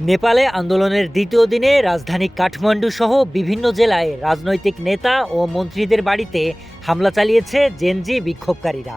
নেপালে আন্দোলনের দ্বিতীয় দিনে রাজধানী কাঠমান্ডু সহ বিভিন্ন জেলায় রাজনৈতিক নেতা ও মন্ত্রীদের বাড়িতে হামলা চালিয়েছে জেনজি বিক্ষোভকারীরা।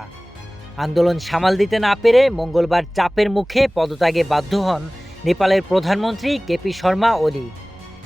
আন্দোলন সামাল দিতে না পেরে মঙ্গলবার চাপের মুখে পদত্যাগে বাধ্য হন নেপালের প্রধানমন্ত্রী কেপি শর্মা ওলি।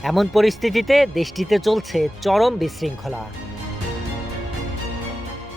এমন পরিস্থিতিতে দেশটিতে চলছে চরম বিশৃঙ্খলা।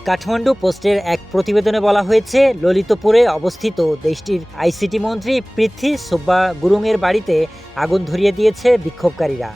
কাঠমান্ডু পোস্টের এক প্রতিবেদনে বলা হয়েছে, ললিতপুরে অবস্থিত দেশটির আইসিটি মন্ত্রী পৃথ্বী সুব্বা গুরুংয়ের বাড়িতে আগুন ধরিয়ে দিয়েছে বিক্ষোভকারীরা।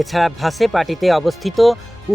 এছাড়া ভাসে পার্টিতে অবস্থিত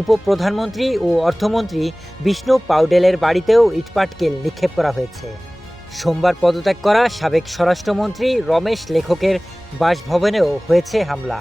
উপপ্রধানমন্ত্রী ও অর্থমন্ত্রী বিষ্ণু পাউডেলের বাড়িতেও ইটপাটকেল নিক্ষেপ করা হয়েছে। সোমবার পদত্যাগ করা সাবেক স্বরাষ্ট্রমন্ত্রী রমেশ লেখকের বাসভবনেও হয়েছে হামলা।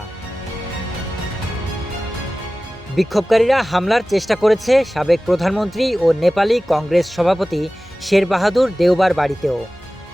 বিক্ষোভকারীরা হামলার চেষ্টা করেছে সাবেক প্রধানমন্ত্রী ও নেপালি কংগ্রেস সভাপতি শের বাহাদুর দেওবার বাড়িতেও।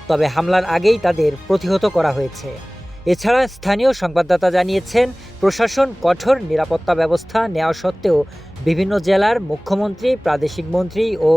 তবে হামলার আগেই তাদের প্রতিহত করা হয়েছে। এছাড়া স্থানীয় সংবাদদাতা জানিয়েছেন, প্রশাসন কঠোর নিরাপত্তা ব্যবস্থা নেওয়া সত্ত্বেও বিভিন্ন জেলার মুখ্যমন্ত্রী, প্রাদেশিক মন্ত্রী ও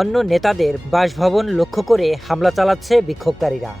অন্য নেতাদের বাসভবন লক্ষ্য করে হামলা চালাচ্ছে বিক্ষোভকারীরা।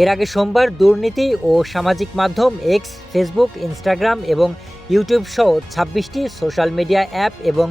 এর আগে সোমবার দুর্নীতি ও সামাজিক মাধ্যম এক্স ফেসবুক ইনস্টাগ্রাম এবং ইউটিউব সহ ছাব্বিশটি সোশ্যাল মিডিয়া অ্যাপ এবং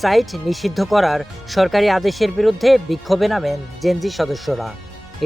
সাইট নিষিদ্ধ করার সরকারি আদেশের বিরুদ্ধে বিক্ষোভে নামেন জেনজি সদস্যরা।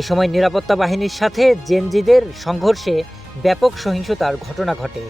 এ সময় নিরাপত্তা বাহিনীর সাথে জেনজিদের সংঘর্ষে ব্যাপক সহিংসতার ঘটনা ঘটে।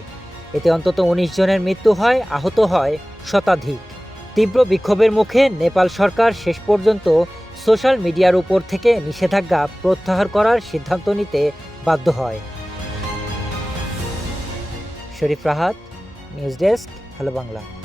এতে অন্তত উনিশ জনের মৃত্যু হয়, আহত হয় শতাধিক। তীব্র বিক্ষোভের মুখে নেপাল সরকার শেষ পর্যন্ত সোশ্যাল মিডিয়ার উপর থেকে নিষেধাজ্ঞা প্রত্যাহার করার সিদ্ধান্ত নিতে বাধ্য হয়। Sharif Rahat, news desk hello Bangla